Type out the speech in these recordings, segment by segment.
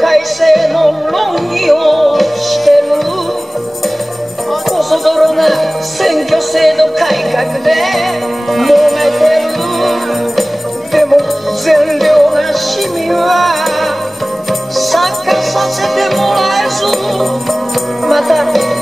改正の論議をしてる。コソ泥な選挙制度改革で揉めてる。でも善良な市民は参加させてもらえずまた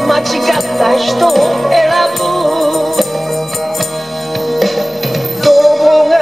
間違った人を選ぶ泥棒が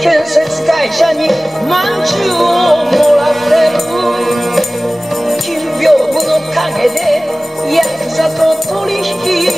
建設会社にまんじゅうをヤクザと取引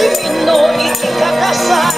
良な市民の生き方さ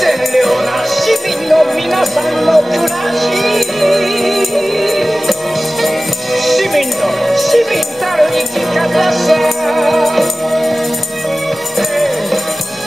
善良な市民の皆さんの暮らし市民の市民たる生き方さ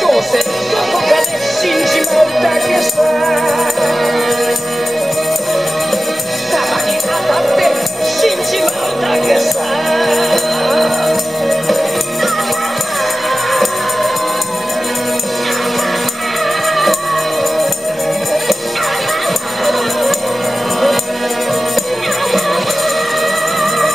どうせどこかで死んじまうだけさ。たまに当たって死んじまうだけさ。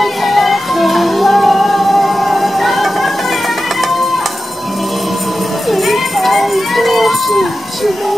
我走了，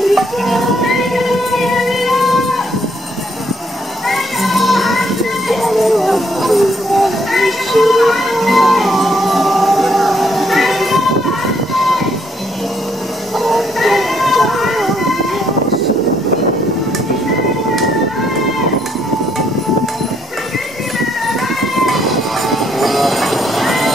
离。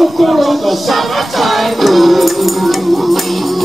狭い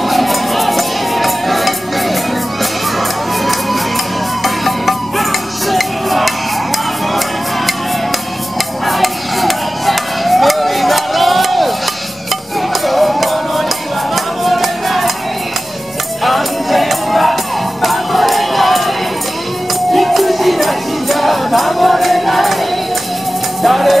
誰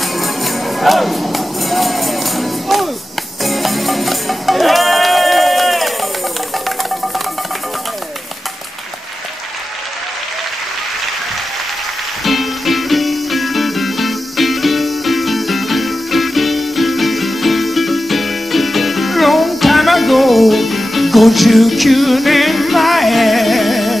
59年前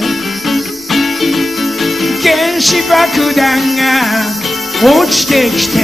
原子爆弾が落ちてきて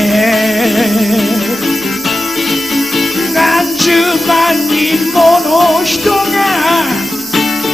何十万人もの人が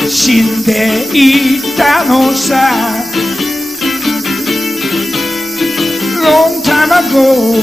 死んでいったのさ。ロン卵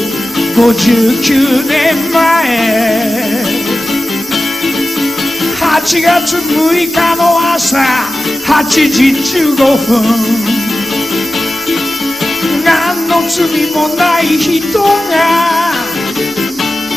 59年前。8月6日の朝8時15分。何の罪もない人が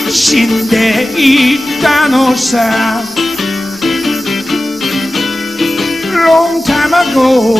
死んでいったのさ。ロン卵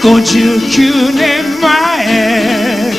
59年前。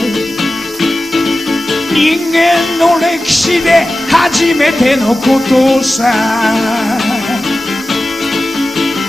人間の歴史で初めてのことさ。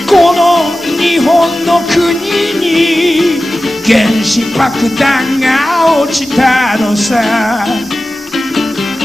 この日本の国に原子爆弾が落ちたのさ。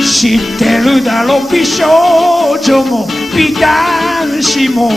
知ってるだろ美少女も美男子も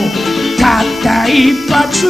たった一発。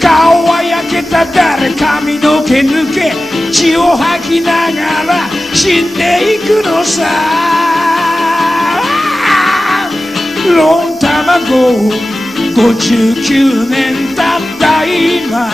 顔は焼けた誰髪の毛抜け血を吐きながら死んでいくのさ。ロン卵59年経った今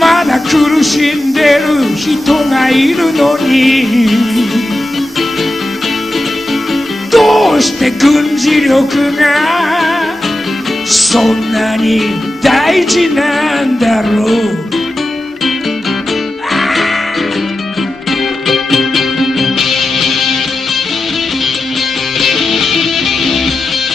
まだ苦しんでる人がいるのにどうして軍事力がそんなに大事なんだろう？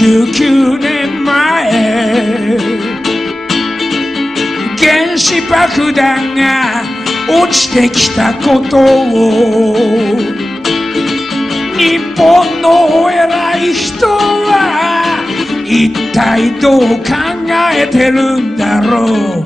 59年前原子爆弾が落ちてきたことを日本のお偉い人は一体どう考えてるんだろう？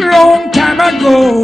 ロン卵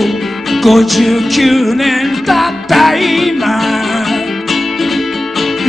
59年経った今。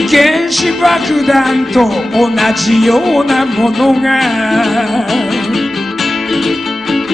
原子爆弾と同じようなものが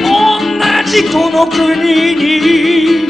同じこの国に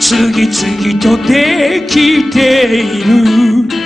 次々とできている。